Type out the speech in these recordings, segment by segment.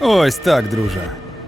Ось так, друже.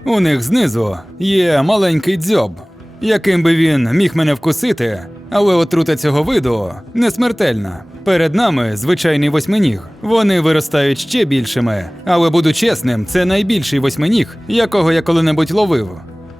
У них знизу є маленький дзьоб. Яким би він міг мене вкусити, але отрута цього виду не смертельна. Перед нами звичайний восьминіг. Вони виростають ще більшими, але буду чесним, це найбільший восьминіг, якого я коли-небудь ловив.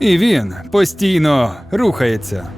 І він постійно рухається.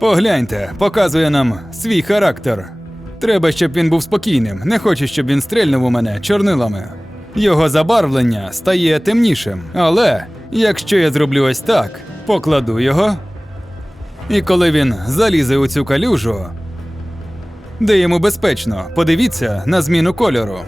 Погляньте, показує нам свій характер. Треба, щоб він був спокійним. Не хочу, щоб він стрельнув у мене чорнилами. Його забарвлення стає темнішим. Але якщо я зроблю ось так, покладу його. І коли він залізе у цю калюжу, де йому безпечно, подивіться на зміну кольору.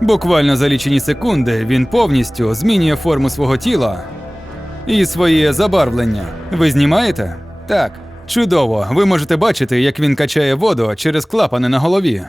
Буквально за лічені секунди він повністю змінює форму свого тіла і своє забарвлення. Ви знімаєте? Так. Чудово, ви можете бачити, як він качає воду через клапани на голові.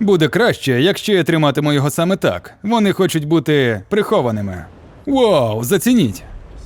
Буде краще, якщо я триматиму його саме так. Вони хочуть бути прихованими. Вау, зацініть!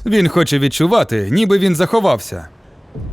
Він хоче відчувати, ніби він заховався.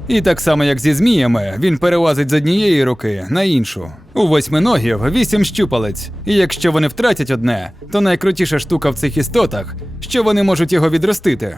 І так само, як зі зміями, він перелазить з однієї руки на іншу. У восьминогів вісім щупалець, і якщо вони втратять одне, то найкрутіша штука в цих істотах, що вони можуть його відростити.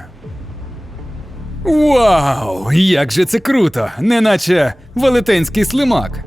Вау! Як же це круто! Неначе велетенський слимак.